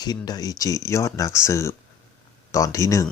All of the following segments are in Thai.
คินไดอิจิยอดนักสืบ ตอนที่หนึ่ง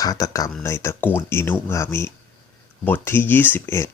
ฆาตกรรมในตระกูลอินุงามิ บทที่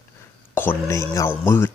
21 คนในเงามืด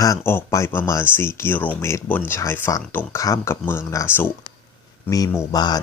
ห่างออกไปประมาณ 4 กิโลเมตรบนชายฝั่งตรงข้ามกับเมืองนาสุ มีหมู่บ้าน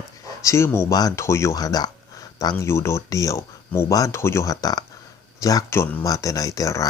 ชื่อหมู่บ้านโทโยฮาดะ ตั้งอยู่โดดเดี่ยว หมู่บ้านโทโยฮาตะ ยากจนมาแต่ไหนแต่ไร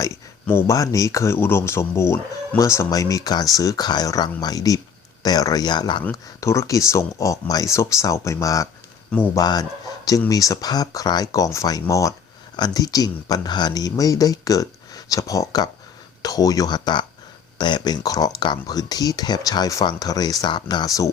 หมู่บ้านนี้เคยอุดมสมบูรณ์ เมื่อสมัยมีการซื้อขายรังไหมดิบ แต่ระยะหลังธุรกิจส่งออกไหมซบเซาไปมาก หมู่บ้านจึงมีสภาพคล้ายกองไฟมอด อันที่จริงปัญหานี้ไม่ได้เกิด เฉพาะกับโทโยฮตะ แต่เป็นเคราะห์กรรมพื้นที่แถบชายฝั่งทะเลสาบนาสุ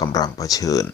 กำลังเผชิญ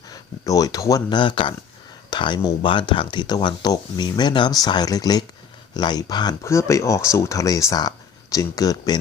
โดยท่วนหน้ากัน ท้ายหมู่บ้านทางทิศตะวันตกมีแม่น้ำทรายเล็กๆ ไหลผ่านเพื่อไปออกสู่ทะเลสาบ จึงเกิดเป็น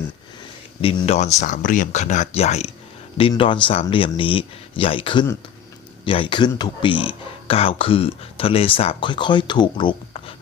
ดินดอนสามเหลี่ยมขนาดใหญ่ ดินดอนสามเหลี่ยมนี้ใหญ่ขึ้น ใหญ่ขึ้นทุกปีกล่าวคือ ทะเลสาบค่อยๆ ถูกรุก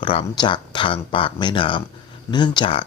ร้ำจากทางปากแม่น้ำเนื่องจาก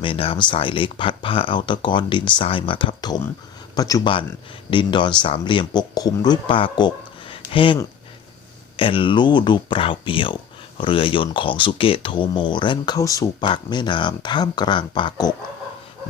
แม่น้ำสายเล็กพัดพาเอาตะกอนดินทรายมาทับถม ปัจจุบันดินดอนสามเหลี่ยมปกคลุมด้วยป่ากก แห้งแอนลูดูเปล่าเปลี่ยว เรือยนต์ของสุเกะโทโมแล่นเข้าสู่ปากแม่น้ำท่ามกลางป่ากก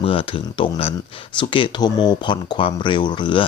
เมื่อถึงตรงนั้นสุเกะโทโมผ่อนความเร็วเรือ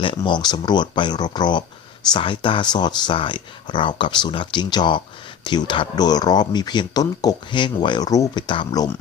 และมองสำรวจไปรอบๆ สายตาสอดสาย ราวกับสุนัขจิ้งจอก ทิวทัศน์โดยรอบมีเพียงต้นกกแห้งไหวรูปไปตามลม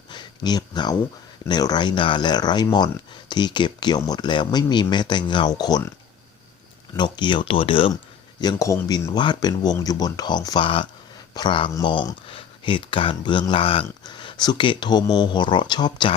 เงียบเหงา ในไรนาและไรมอน ที่เก็บเกี่ยวหมดแล้วไม่มีแม้แต่เงาคน นกเหยี่ยวตัวเดิม ยังคงบินวาดเป็นวงอยู่บนท้องฟ้า พรางมอง เหตุการณ์เบื้องล่าง สุเกะโทโมหัวเราะชอบใจ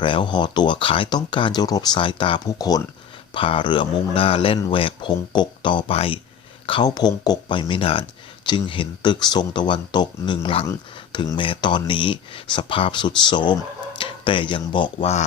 แล้วห่อตัวขายต้องการจะรบสายตาผู้คน พาเรือมุ่งหน้าเล่นแหวกพงกกต่อไป เขาพงกกไปไม่นาน จึงเห็นตึกทรงตะวันตกหนึ่งหลัง ถึงแม้ตอนนี้สภาพสุดโทรมแต่ยังบอกว่า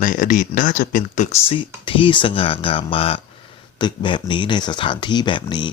ในอดีตน่าจะเป็นตึกซิที่สง่างามมาก ตึกแบบนี้ในสถานที่แบบนี้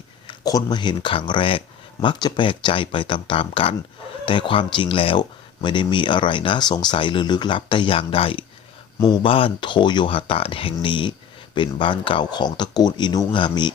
คนมาเห็นครั้งแรกมักจะแปลกใจไปตามๆกัน แต่ความจริงแล้ว ไม่ได้มีอะไรน่าสงสัยหรือลึกลับแต่อย่างใด หมู่บ้านโทโยฮาตะแห่งนี้ เป็นบ้านเก่าของตระกูลอินุงามิ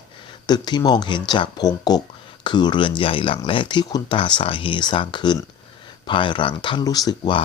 ตึกที่มองเห็นจากพงกก คือเรือนใหญ่หลังแรกที่คุณตาสาเฮสร้างขึ้น ภายหลังท่านรู้สึกว่า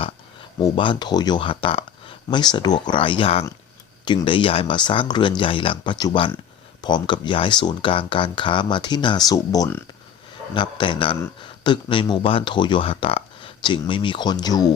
หมู่บ้านโทโยฮาตะไม่สะดวกหลายอย่าง จึงได้ย้ายมาสร้างเรือนใหญ่หลังปัจจุบัน พร้อมกับย้ายศูนย์กลางการค้ามาที่นาสุบน นับแต่นั้นตึกในหมู่บ้านโทโยฮาตะ จึงไม่มีคนอยู่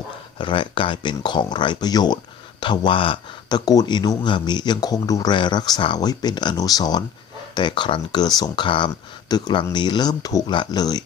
และกลายเป็นของไร้ประโยชน์ทว่าตระกูลอินุงามิยังคงดูแลรักษาไว้เป็นอนุสรณ์แต่ครั้นเกิดสงคราม ตึกหลังนี้เริ่มถูกละเลย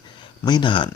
ไม่นาน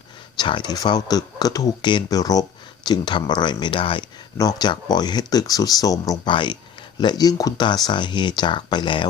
ชายที่เฝ้าตึกก็ถูกเกณฑ์ไปรบ จึงทำอะไรไม่ได้ นอกจากปล่อยให้ตึกสุดโทรมลงไป และยิ่งคุณตาซาเฮจากไปแล้ว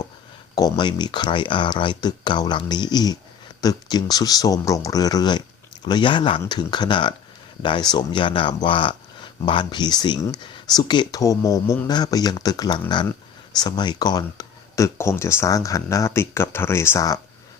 ก็ไม่มีใครอะไรตึกเก่าหลังนี้อีก ตึกจึงสุดโทรมลงเรื่อยๆ ระยะหลังถึงขนาด ได้สมญานามว่าบ้านผีสิง สุเกะโทโมมุ่งหน้าไปยังตึกหลังนั้น สมัยก่อน ตึกคงจะสร้างหันหน้าติดกับทะเลสาบ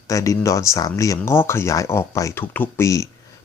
แต่ดินดอนสามเหลี่ยมงอกขยายออกไปทุกๆปี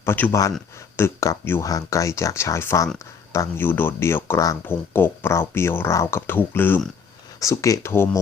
ปัจจุบันตึกกลับอยู่ห่างไกลจากชายฝั่ง ตั้งอยู่โดดเดี่ยวกลางพงกกเปล่าเปลี่ยวราวกับถูกลืม สุเกะโทโม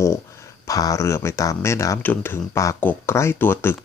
พาเรือไปตามแม่น้ำจนถึงป่ากกใกล้ตัวตึก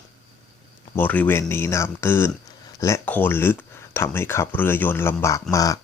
บริเวณนี้น้ำตื้นและโคลนลึก ทำให้ขับเรือยนต์ลำบากมาก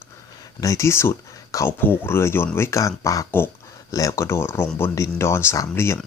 ในที่สุดเขาผูกเรือยนต์ไว้กลางป่ากก แล้วกระโดดลงบนดินดอนสามเหลี่ยม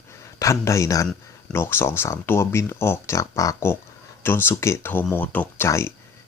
ท่านใดนั้นนกสองสามตัวบินออกจากป่ากก จนสุเกะโทโมตกใจ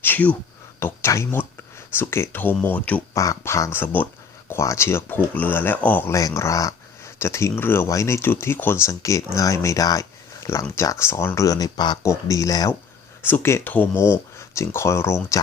ชิวตกใจหมด สุเกะโทโมจุปากพางสะบดขวาเชือกผูกเรือและออกแรงราก จะทิ้งเรือไว้ในจุดที่คนสังเกตง่ายไม่ได้ หลังจากซ้อนเรือในป่ากกดีแล้ว สุเกะโทโม จึงคอยโรงใจ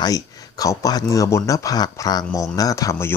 เขาปาดเหงื่อบนหน้าผากพรางมองหน้าธรรมโย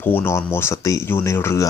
ผู้นอนหมดสติอยู่ในเรือ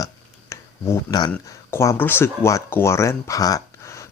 วูบนั้นความรู้สึกหวาดกลัวแร่นพาด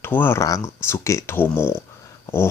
ทั่วร่างสุเกะโทโม โอ้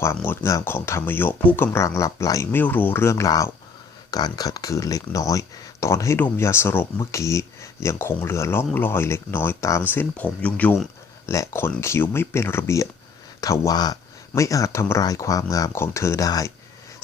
ความงดงามของธรรมโยผู้กำลังหลับไหลไม่รู้เรื่องราว การขัดขืนเล็กน้อย ตอนให้ดมยาสลบเมื่อกี้ยังคงเหลือล่องรอยเล็กน้อยตามเส้นผมยุ่งๆและขนคิ้วไม่เป็นระเบียบทว่า ไม่อาจทำลายความงามของเธอได้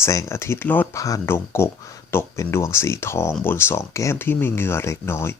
แสงอาทิตย์ลอดผ่านดงกก ตกเป็นดวงสีทองบนสองแก้มที่มีเหงื่อเล็กน้อย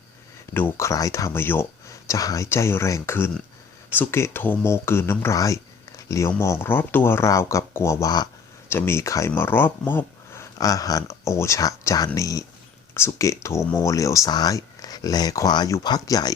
ดูคล้ายธรรมโยจะหายใจแรงขึ้น สุเกะโทโมกืนน้ำลาย เหลียวมองรอบตัวราวกับกลัวว่า จะมีใครมารอบมอบอาหารโอชะจานนี้ สุเกะโทโมเหลียวซ้าย แลขวาอยู่พักใหญ่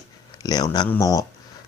แล้วนั่งหมอบ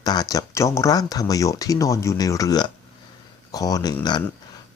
ตาจับจ้องร่างธรรมโยที่นอนอยู่ในเรือ ข้อหนึ่งนั้น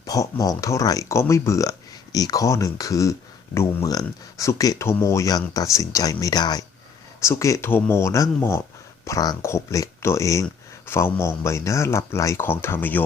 เพราะมองเท่าไหร่ก็ไม่เบื่อ อีกข้อหนึ่งคือ ดูเหมือนสุเกะโทโมยังตัดสินใจไม่ได้ สุเกะโทโมนั่งหมอบ พรางขบเหล็กตัวเอง เฝ้ามองใบหน้าหลับไหลของธรรมโย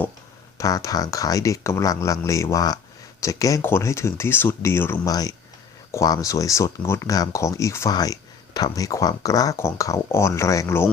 ท่าทางขายเด็กกำลังลังเลว่า จะแกล้งคนให้ถึงที่สุดดีหรือไม่ ความสวยสดงดงามของอีกฝ่ายทำให้ความกล้าของเขาอ่อนแรงลง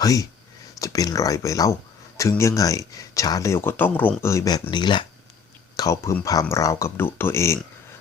เฮ้ย จะเป็นไรไปเล่า ถึงยังไงช้าเร็วก็ต้องลงเอยแบบนี้แหละ เขาพึมพำราวกับดุตัวเอง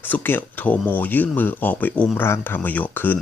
สุเกะโทโมยื่นมือออกไปอุ้มร่างธรรมโยขึ้น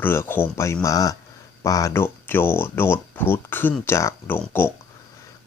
เรือโค้งไปมาปาโดโจโดดพลุดขึ้นจากดงกก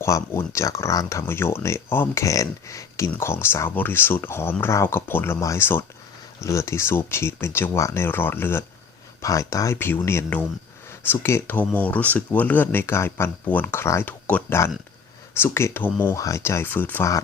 ความอุ่นจากร่างธรรมโยในอ้อมแขนกลิ่นของสาวบริสุทธิ์หอมราวกับผลไม้สด เลือดที่สูบฉีดเป็นจังหวะในหลอดเลือด ภายใต้ผิวเนียนนุ่ม สุเกะโทโมรู้สึกว่าเลือดในกายปั่นป่วนคล้ายถูกกดดัน สุเกะโทโมหายใจฟืดฟาด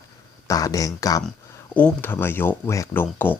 ตาแดงกำอุ้มธรรมโยแหวกดงกก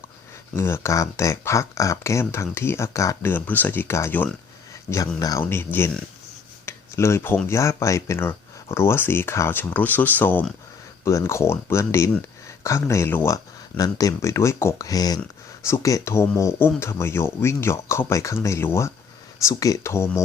เหงื่อกามแตกพักอาบแก้มทั้งที่อากาศเดือนพฤศจิกายน ยังหนาวเนียนเย็น เลยพงหญ้าไปเป็นรั้วสีขาวชำรุดสุดโทมเปื้อนโขนเปื้อนดิน ข้างในรั้วนั้นเต็มไปด้วยกกแหงสุเกะโทโมอุ้มธรรมโยวิ่งเหาะเข้าไปข้างในรั้ว สุเกะโทโม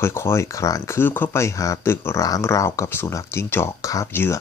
ค่อยๆ คลานคืบเข้าไปหาตึกร้างราวกับสุนัขจิ้งจอกคาบเหยื่อ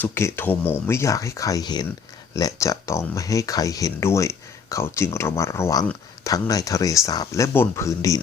สุเกะโทโมไม่อยากให้ใครเห็น และจะต้องไม่ให้ใครเห็นด้วย เขาจึงระมัดระวังทั้งในทะเลสาบและบนพื้นดิน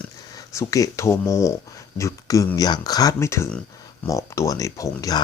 สุเกะโทโม หยุดกึ่งอย่างคาดไม่ถึง หมอบตัวในพงหญ้า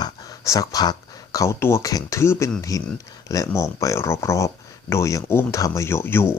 สักพักเขาตัวแข็งทื่อเป็นหิน และมองไปรอบๆ โดยยังอุ้มธรรมโยอยู่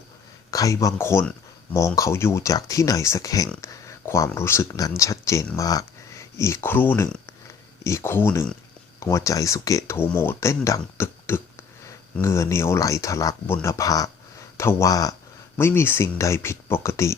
ใครบางคน มองเขาอยู่จากที่ไหนสักแห่ง ความรู้สึกนั้นชัดเจนมาก อีกครู่หนึ่ง อีกคู่หนึ่ง หัวใจสุเกะโทโมเต้นดังตึกตึกเหงื่อเหนียวไหลทะลักบนหน้าผากทว่าไม่มีสิ่งใดผิดปกติ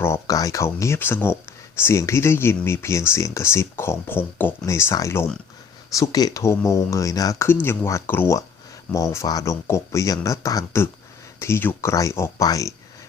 รอบกายเขาเงียบสงบ เสียงที่ได้ยินมีเพียงเสียงกระซิบของพงกกในสายลม สุเกะโทโมเงยหน้าขึ้นยังหวาดกลัว มองฝ่าดงกกไปยังหน้าต่างตึกที่อยู่ไกลออกไป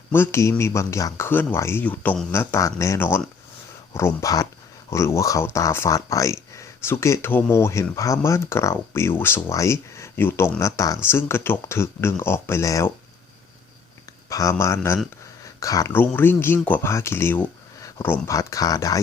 เมื่อกี้มีบางอย่างเคลื่อนไหวอยู่ตรงหน้าต่างแน่นอน ลมพัดหรือว่าเขาตาฝาดไป สุเกะโทโมเห็นผ้าม่านเก่าปิวสวย อยู่ตรงหน้าต่างซึ่งกระจกถึกดึงออกไปแล้ว ผ้าม่านนั้น ขาดรุงริ่งยิ่งกว่าผ้ากิริ้วลมพัดคาได้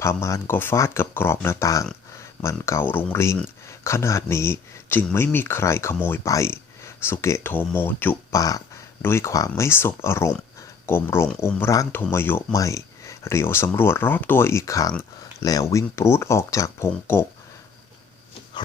ผ้าม่านก็ฟาดกับกรอบหน้าต่าง มันเก่ารุงริ่งขนาดนี้จึงไม่มีใครขโมยไป สุเกะโทโมจุปาก ด้วยความไม่สบอารมณ์ก้มลงอุ้มร่างโทมโยใหม่เหลียวสำรวจรอบตัวอีกครั้ง แล้ววิ่งปรูดออกจากพงกก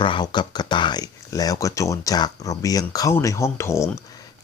ราวกับกระต่าย แล้วก็โจรจากระเบียงเข้าในห้องโถง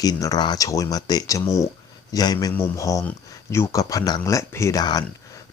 กินราโชยมาเตะจมูกใยแมงมุมห้อง อยู่กับผนังและเพดาน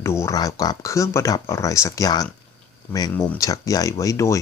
ดูราวกับเครื่องประดับอะไรสักอย่าง แมงมุมชักใหญ่ไว้โดย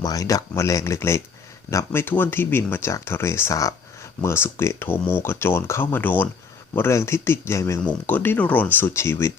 หมายดักแมลงเล็กๆ นับไม่ถ้วนที่บินมาจากทะเลสาบ เมื่อสุเกะโทโมกระโจนเข้ามาโดนมแมลงที่ติดใยแมงมุมก็ดิ้นรนสุดชีวิต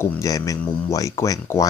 กลุ่มใยแมงมุมไหวแกว่งไกว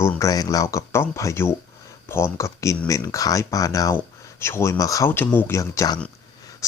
รุนแรงราวกับต้องพายุ พร้อมกับกลิ่นเหม็นคล้ายปลาเนาโชยมาเข้าจมูกอย่างจัง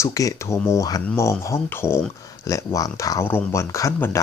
สุเกะโทโมหันมองห้องโถง และวางเท้าลงบนขั้นบันได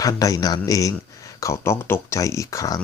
ทันใดนั้นเอง เขาต้องตกใจอีกครั้ง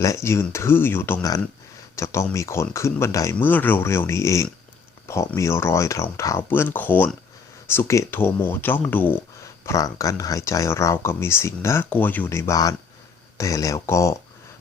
และยืนทื่ออยู่ตรงนั้น จะต้องมีคนขึ้นบันไดเมื่อเร็วๆนี้เอง เพราะมีรอยรองเท้าเปื้อนโคลนสุเกะโทโมจ้องดูพรางกันหายใจราวกับมีสิ่งน่ากลัวอยู่ในบ้าน แต่แล้วก็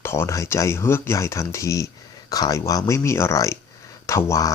ถอนหายใจเฮือกใหญ่ทันที ขายว่าไม่มีอะไร ทว่า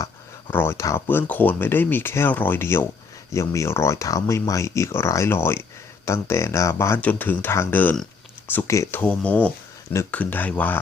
รอยเท้าเปื้อนโคลนไม่ได้มีแค่รอยเดียว ยังมีรอยเท้าใหม่ๆอีกหลายรอย ตั้งแต่หน้าบ้านจนถึงทางเดิน สุเกะโทโม นึกขึ้นได้ว่า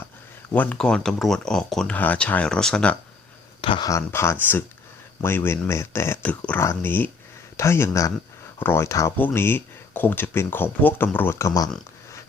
วันก่อนตำรวจออกค้นหาชายลักษณะ ทหารผ่านศึก ไม่เว้นแม้แต่ตึกร้างนี้ ถ้าอย่างนั้นรอยเท้าพวกนี้คงจะเป็นของพวกตำรวจกระมัง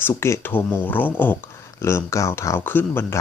สุเกะโทโมร้องอกเริ่มก้าวเท้าขึ้นบันได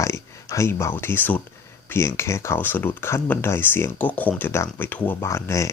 ให้เบาที่สุด เพียงแค่เขาสะดุดขั้นบันไดเสียงก็คงจะดังไปทั่วบ้านแน่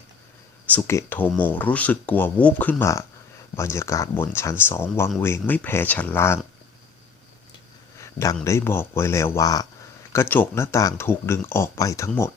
สุเกะโทโมรู้สึกกลัววูบขึ้นมา บรรยากาศบนชั้นสองวังเวงไม่แพ้ชั้นล่าง ดังได้บอกไว้แล้วว่า กระจกหน้าต่างถูกดึงออกไปทั้งหมด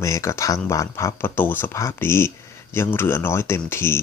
แม้กระทั่งบานพับประตูสภาพดี ยังเหลือน้อยเต็มที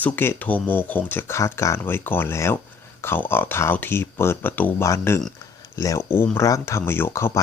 สุเกะโทโมคงจะคาดการไว้ก่อนแล้ว เขาเอาเท้าที่เปิดประตูบานหนึ่ง แล้วอุ้มร่างธรรมโยเข้าไป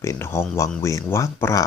เป็นห้องวังเวงว่างเปล่า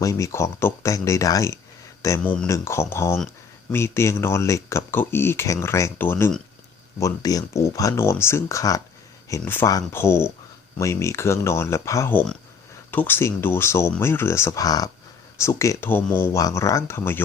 ไม่มีของตกแต่งใดๆ แต่มุมหนึ่งของห้องมีเตียงนอนเหล็กกับเก้าอี้แข็งแรงตัวหนึ่ง บนเตียงปูผ้านวมซึ่งขาด เห็นฟางโผล่ไม่มีเครื่องนอนและผ้าห่ม ทุกสิ่งดูโสมไม่เหลือสภาพ สุเกะโทโมวางร่างธรรมโย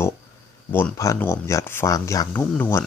บนผ้านวมหยัดฟางอย่างนุ่มนวล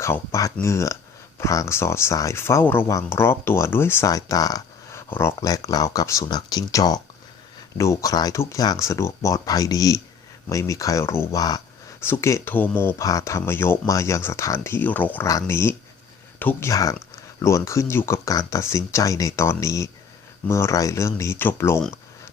เขาปาดเหงื่อ พรางสอดสายเฝ้าระวังรอบตัวด้วยสายตา รอกแลกลาวกับสุนัขจิ้งจอก ดูคล้ายทุกอย่างสะดวกปลอดภัยดี ไม่มีใครรู้ว่า สุเกะโทโมพาธรรมโยมายังสถานที่รกร้างนี้ ทุกอย่างล้วนขึ้นอยู่กับการตัดสินใจในตอนนี้ เมื่อไรเรื่องนี้จบลง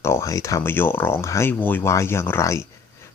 ต่อให้ธรรมโยร้องไห้โวยวายอย่างไร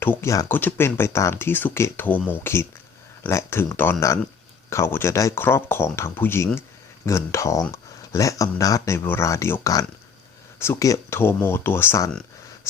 ทุกอย่างก็จะเป็นไปตามที่สุเกะโทโมคิด และถึงตอนนั้น เขาก็จะได้ครอบของทั้งผู้หญิง เงินทอง และอำนาจในเวลาเดียวกัน สุเกะโทโมตัวสั่น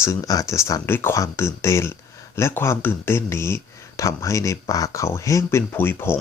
ซึ่งอาจจะสั่นด้วยความตื่นเต้น และความตื่นเต้นนี้ทำให้ในปากเขาแห้งเป็นผุยผง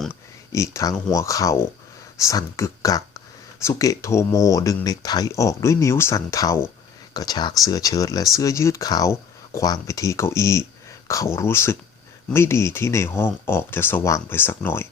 อีกทั้งหัวเขา สั่นกึกกัก สุเกะโทโมดึงเนกไทออกด้วยนิ้วสั่นเทากระชากเสื้อเชิ้ตและเสื้อยืดขาวควางไปที่เก้าอี้ เขารู้สึกไม่ดีที่ในห้องออกจะสว่างไปสักหน่อย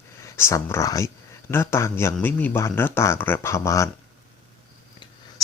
สำร้าย หน้าต่างยังไม่มีบานหน้าต่างและพามาน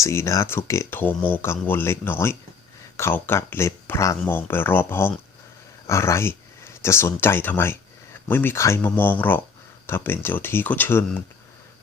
สีหนาสุเกะโทโมกังวลเล็กน้อย เขากัดเล็บพรางมองไปรอบห้อง อะไรจะสนใจทำไม ไม่มีใครมามองหรอก ถ้าเป็นเจ้าที่ก็เชิญ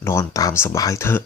นอนตามสบายเถอะ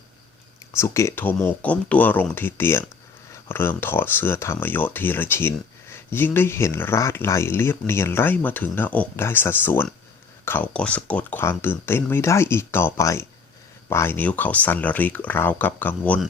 สุเกะโทโมก้มตัวลงที่เตียง เริ่มถอดเสื้อธรรมโยทีละชิ้น ยิ่งได้เห็นราดไหลเรียบเนียนไล่มาถึงหน้าอกได้สัดส่วน เขาก็สะกดความตื่นเต้นไม่ได้อีกต่อไป ปลายนิ้วเขาสั่นระริกราวกับกังวล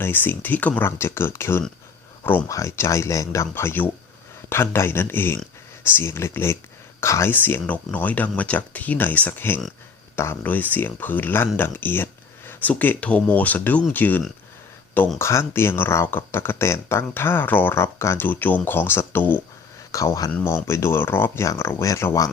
ในสิ่งที่กำลังจะเกิดขึ้นลมหายใจแรงดังพายุทันใดนั้นเอง เสียงเล็กๆคล้ายเสียงนกน้อยดังมาจากที่ไหนสักแห่ง ตามด้วยเสียงพื้นลั่นดังเอียด สุเกะโทโมสะดุ้งยืน ตรงข้างเตียงราวกับตะกแตนตั้งท่ารอรับการจู่โจมของศัตรู เขาหันมองไปโดยรอบอย่างระแวดระวัง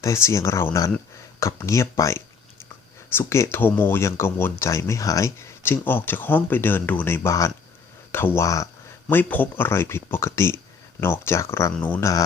แต่เสียงเหล่านั้นกลับเงียบไป สุเกะโทโมยังกังวลใจไม่หาย จึงออกจากห้องไปเดินดูในบ้าน ทว่าไม่พบอะไรผิดปกติ นอกจากรังหนูนา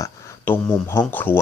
ตรงมุมห้องครัว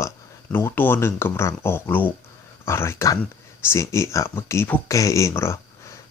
หนูตัวหนึ่งกำลังออกลูก อะไรกัน เสียงเอะอะเมื่อกี้พวกแกเองเหรอ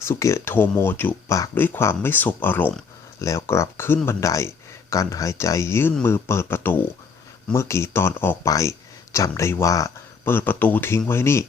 สุเกะโทโมจุปากด้วยความไม่สบอารมณ์ แล้วกลับขึ้นบันได การหายใจยื่นมือเปิดประตู เมื่อกี้ตอนออกไปจำได้ว่าเปิดประตูทิ้งไว้นี่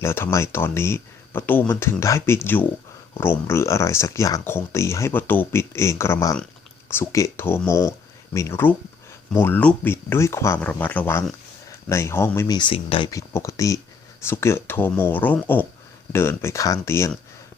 แล้วทำไมตอนนี้ประตูมันถึงได้ปิดอยู่ลมหรืออะไรสักอย่างคงตีให้ประตูปิดเองกระมัง สุเกะโทโมมินรุกหมุนลูกบิดด้วยความระมัดระวัง ในห้องไม่มีสิ่งใดผิดปกติ สุเกะโทโมโล่งอก เดินไปข้างเตียง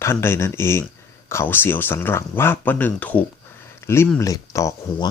ท่านใดนั้นเอง เขาเสียวสันหลังว่าประหนึ่งถูก ลิ่มเหล็กตอกหัว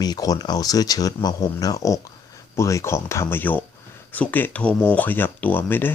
มีคนเอาเสื้อเชิ้ตมาห่มหน้าอก เปื่อยของธรรมโยสุเกะโทโมขยับตัวไม่ได้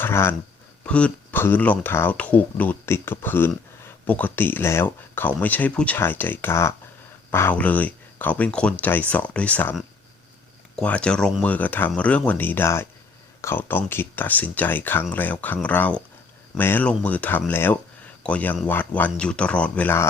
ครานพืชพื้นรองเท้าถูกดูดติดกับพื้น ปกติแล้วเขาไม่ใช่ผู้ชายใจกล้า เปล่าเลย เขาเป็นคนใจเสาะด้วยซ้ำกว่าจะลงมือกระทำเรื่องวันนี้ได้ เขาต้องคิดตัดสินใจครั้งแล้วครั้งเล่า แม้ลงมือทำแล้ว ก็ยังหวาดวันอยู่ตลอดเวลา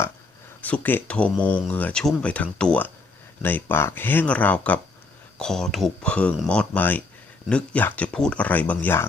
สุเกะโทโมเหงื่อชุ่มไปทั้งตัว ในปากแห้งราวกับ คอถูกเพิงมอดไหมนึกอยากจะพูดอะไรบางอย่าง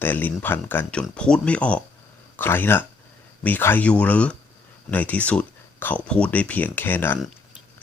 แต่ลิ้นพันกันจนพูดไม่ออก ใครนะ่ะ มีใครอยู่หรือ ในที่สุดเขาพูดได้เพียงแค่นั้น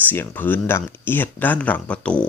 เสียงพื้นดังเอียดด้านหลังประตู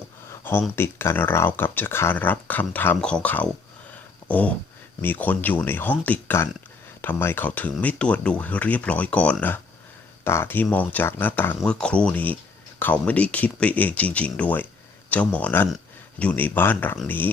ห้องติดกันราวกับจะคานรับคำถามของเขา โอ้ มีคนอยู่ในห้องติดกันทำไมเขาถึงไม่ตรวจดูให้เรียบร้อยก่อนนะ ตาที่มองจากหน้าต่างเมื่อครู่นี้ เขาไม่ได้คิดไปเองจริง ๆด้วย เจ้าหมอนั่นอยู่ในบ้านหลังนี้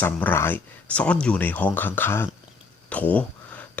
สำร้ายซ่อนอยู่ในห้องข้างๆ โถ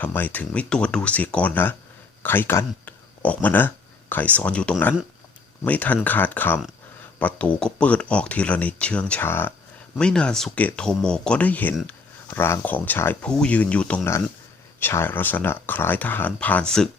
ทำไมถึงไม่ตรวจดูเสียก่อนนะ ใครกัน ออกมานะ ใครซ่อนอยู่ตรงนั้น ไม่ทันขาดคำ ประตูก็เปิดออกทีละนิดเชื่องช้า ไม่นานสุเกะโทโมก็ได้เห็น ร่างของชายผู้ยืนอยู่ตรงนั้น ชายลักษณะคล้ายทหารผ่านศึก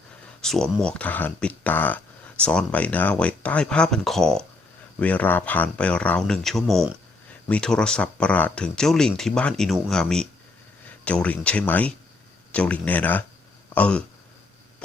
สวมหมวกทหารปิดตา ซ่อนใบหน้าไว้ใต้ผ้าพันคอ เวลาผ่านไปราวหนึ่งชั่วโมง มีโทรศัพท์ประหลาดถึงเจ้าลิงที่บ้านอินุงามิ เจ้าลิงใช่ไหม เจ้าลิงแน่นะ เออ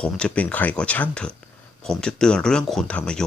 ผมจะเป็นใครก็ช่างเถิด ผมจะเตือนเรื่องคุณธรรมโย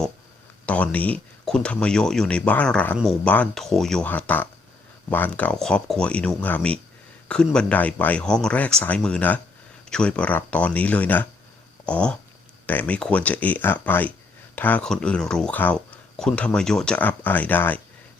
ตอนนี้ คุณธรรมโยอยู่ในบ้านร้างหมู่บ้านโทโยฮาตะ บ้านเก่าครอบครัวอินุงามิ ขึ้นบันไดไปห้องแรกซ้ายมือนะ ช่วยไปรับตอนนี้เลยนะ อ๋อ แต่ไม่ควรจะเอะอะไป ถ้าคนอื่นรู้เข้า คุณธรรมโยจะอับอายได้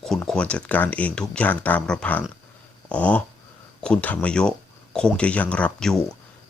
คุณควรจัดการเองทุกอย่างตามระพัง อ๋อ คุณธรรมโยคงจะยังรับอยู่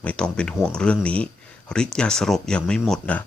ไม่ต้องเป็นห่วงเรื่องนี้ฤทธิ์ยาสลบยังไม่หมดนะ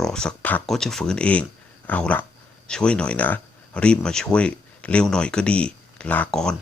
รอสักพักก็จะฟื้นเอง เอาละ ช่วยหน่อยนะ รีบมาช่วยเร็วหน่อยก็ดี ลาก่อน